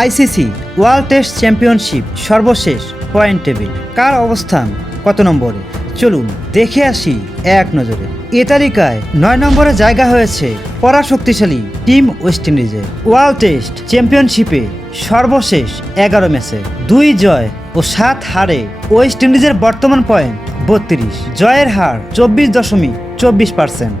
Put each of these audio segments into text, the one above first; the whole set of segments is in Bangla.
আইসিসি ওয়ার্ল্ড টেস্ট চ্যাম্পিয়নশিপ সর্বশেষ পয়েন্ট টেবিল। কার অবস্থান কত নম্বরে? চলুন দেখে আসি এক নজরে। এ তালিকায় নয় নম্বরে জায়গা হয়েছে পরাশক্তিশালী টিম ওয়েস্ট ইন্ডিজের। ওয়ার্ল্ড টেস্ট চ্যাম্পিয়নশিপে সর্বশেষ এগারো ম্যাচে দুই জয় ও সাত হারে ওয়েস্ট ইন্ডিজের বর্তমান পয়েন্ট বত্রিশ। জয়ের হার চব্বিশ দশমিক চব্বিশ পার্সেন্ট।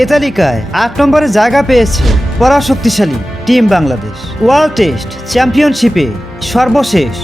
এ তালিকায় আট নম্বরে জায়গা পেয়েছে পরাশক্তিশালী টিম বাংলাদেশ। ওয়ার্ল্ড টেস্ট চ্যাম্পিয়নশিপে সর্বশেষ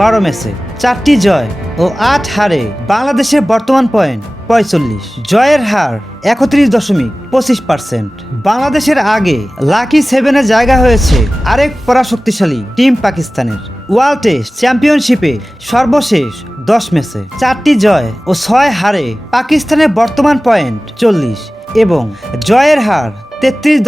বারো ম্যাচে চারটি জয় ও আট হারে বাংলাদেশের বর্তমান পয়েন্ট পঁয়তাল্লিশ। জয়ের হার একত্রিশ দশমিক পঁচিশ পার্সেন্ট। বাংলাদেশের আগে লাকি সেভেনে জায়গা হয়েছে আরেক পরাশক্তিশালী টিম পাকিস্তানের। ওয়ার্ল্ড টেস্ট চ্যাম্পিয়নশিপে সর্বশেষ দশ ম্যাচে চারটি জয় ও ছয় হারে পাকিস্তানের বর্তমান পয়েন্ট চল্লিশ এবং জয়ের হার তেত্রিশ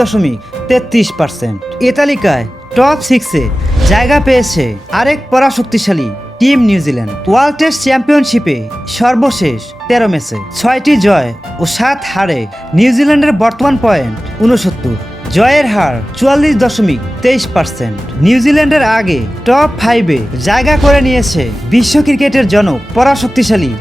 দশমিক তেত্রিশ পার্সেন্ট। এ তালিকায় টপ সিক্সে জায়গা পেয়েছে আরেক পরাশক্তিশালী team New Zealand world test চ্যাম্পিয়নশিপে সর্বশেষ তেরো ম্যাচে ছয়টি জয় ও সাত হারে নিউজিল্যান্ডের বর্তমান পয়েন্ট উনসত্তর জয়ের হার চুয়াল্লিশ দশমিক তেইশ পার্সেন্ট। নিউজিল্যান্ডের আগে টপ ফাইভে জায়গা করে নিয়েছে বিশ্ব ক্রিকেটের জনক পরাশক্তিশালী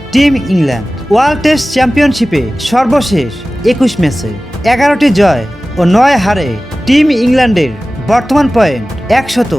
টিম ইংল্যান্ড ওয়ার্ল্ড টেস্ট চ্যাম্পিয়নশিপে সর্বশেষ একুশ ম্যাচে এগারোটি জয় ও নয় হারে টিম ইংল্যান্ডের বর্তমান পয়েন্ট একশত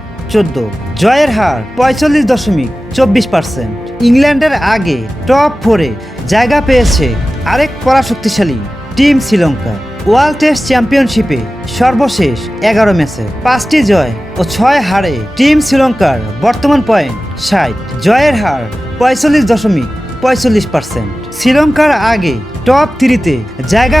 চোদ্দ, জয়ের হার পঁয়তাল্লিশ দশমিক চব্বিশ পার্সেন্ট। ইংল্যান্ডের আগে টপ ফোরে জায়গা পেয়েছে আরেক পরাশক্তিশালী টিম শ্রীলঙ্কা। ওয়ার্ল্ড টেস্ট চ্যাম্পিয়নশিপে সর্বশেষ এগারো ম্যাচে পাঁচটি জয় ও ছয় হারে টিম শ্রীলঙ্কার বর্তমান পয়েন্ট ষাট, জয়ের হার পঁয়তাল্লিশ দশমিক পঁয়তাল্লিশ পার্সেন্ট। শ্রীলঙ্কার আগে টপ থ্রিতে জায়গা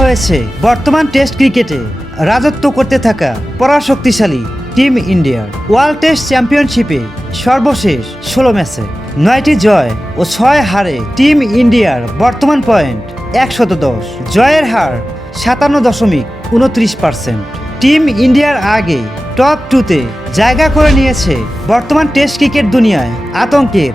হয়েছে বর্তমান টেস্ট ক্রিকেটে। রাজত্ব করতে থাকা পরাশক্তিশালী টিম ইন্ডিয়ার ওয়ার্ল্ড টেস্ট চ্যাম্পিয়নশিপে সর্বশেষ ষোলো ম্যাচে নয়টি জয় ও ছয় হারে টিম ইন্ডিয়ার বর্তমান পয়েন্ট একশত দশ জয়ের হার সাতান্ন দশমিক উনত্রিশ পার্সেন্ট। টিম ইন্ডিয়ার আগে টপ টুতে জায়গা করে নিয়েছে বর্তমান টেস্ট ক্রিকেট দুনিয়ায় আতঙ্কের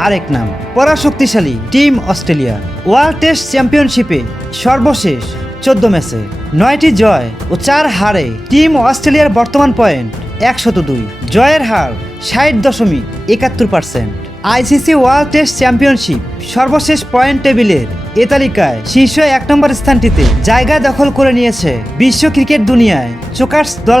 আরেক নাম। পরাশক্তিশালী টিম অস্ট্রেলিয়া ওয়ার্ল্ড টেস্ট চ্যাম্পিয়নশিপে সর্বশেষ চোদ্দ ম্যাচে নয়টি জয় ও চার হারে টিম অস্ট্রেলিয়ার বর্তমান পয়েন্ট একশত দুই। জয়ের হার ষাট দশমিক একাত্তর percent. ICC world test championship সর্বশেষ পয়েন্ট টেবিলের এ তালিকায় শীর্ষ এক নম্বর স্থানটিতে জায়গা দখল করে নিয়েছে বিশ্ব ক্রিকেট দুনিয়ায় চোকার্স দল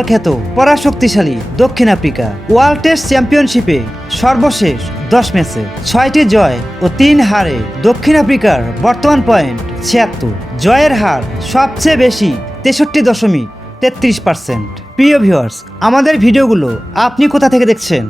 খ্যাত পরাশক্তিশালী দক্ষিণ আফ্রিকা। ওয়ার্ল্ড টেস্ট চ্যাম্পিয়নশিপে সর্বশেষ দশ ম্যাচে ছয়টি জয় ও তিন হারে দক্ষিণ আফ্রিকার বর্তমান পয়েন্ট ছিয়াত্তর। জয়ের হার সবচেয়ে বেশি তেষট্টি দশমিক তেত্রিশ পার্সেন্ট। প্রিয় ভিউয়ার্স, আমাদের ভিডিওগুলো আপনি কোথা থেকে দেখছেন?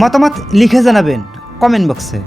মতামত লিখে জানাবেন কমেন্ট বক্সে।